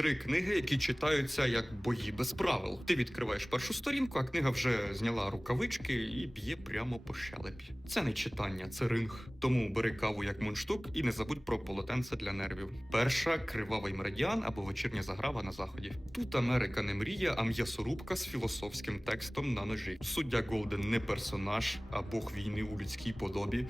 Три книги, які читаються як бої без правил. Ти відкриваєш першу сторінку, а книга вже зняла рукавички і б'є прямо по щелепі. Це не читання, це ринг. Тому бери каву як мундштук і не забудь про полотенце для нервів. Перша кривавий меридіан або вечірня заграва на заході. Тут Америка не мрія, а м'ясорубка з філософським текстом на ножі. Суддя Голден не персонаж, а бог війни у людській подобі,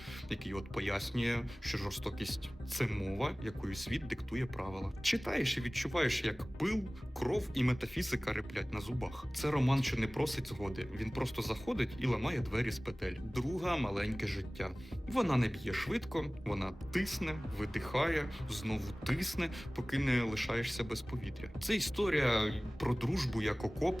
який от пояснює, що жорстокість це мова, якою світ диктує правила. Читаєш і відчуваєш, як пил, кров і метафізика реплять на зубах. Це роман, що не просить згоди. Він просто заходить і ламає двері з петель. Друга маленьке життя. Вона не б'є швидко, вона тисне, видихає, знову тисне, поки не лишаєшся без повітря. Це історія про дружбу як окоп,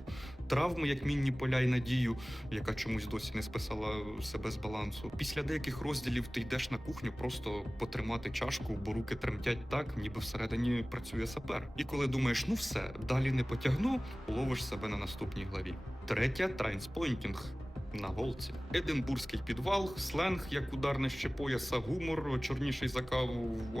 травми, як мінні поля і надію, яка чомусь досі не списала себе з балансу. Після деяких розділів ти йдеш на кухню просто потримати чашку, бо руки тремтять так, ніби всередині працює сапер. І коли думаєш, ну все, далі не потягну, ловиш себе на наступній главі. Третя трайнспойнтінг. На голці. Единбурзький підвал, сленг як удар нижче пояса, гумор, чорніший за каву о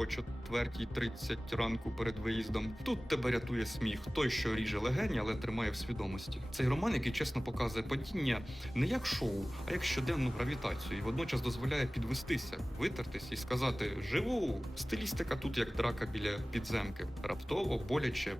4.30 ранку перед виїздом. Тут тебе рятує сміх, той, що ріже легені, але тримає в свідомості. Цей роман, який чесно показує падіння не як шоу, а як щоденну гравітацію, і водночас дозволяє підвестися, витертись і сказати живу. Стилістика тут як драка біля підземки, раптово, боляче,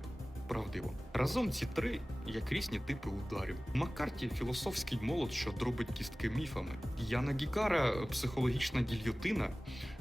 правдиво. Разом ці три як різні типи ударів. Маккарті філософський молот, що дробить кістки міфами. Яна Гікара психологічна гільйотина,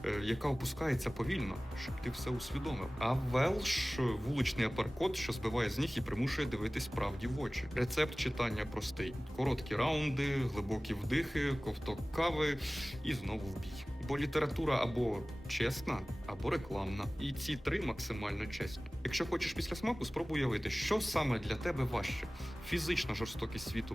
е, яка опускається повільно, щоб ти все усвідомив. А Велш вуличний апаркот, що збиває з ніг і примушує дивитись правді в очі. Рецепт читання простий: короткі раунди, глибокі вдихи, ковток кави і знову в бій. Бо література або чесна, або рекламна. І ці три максимально чесні. Якщо хочеш після смаку, спробуй уявити, що саме для тебе важче: фізична жорстокість світу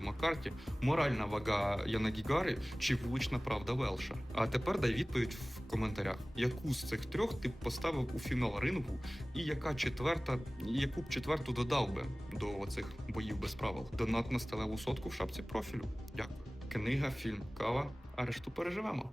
Маккарті, моральна вага Яна Гігари чи вулична правда Велша. А тепер дай відповідь в коментарях, яку з цих трьох ти поставив у фінал рингу, і яка четверта, яку б четверту додав би до оцих боїв без правил. Донат на сталеву сотку в шапці профілю. Дякую. Книга, фільм, кава, а решту переживемо.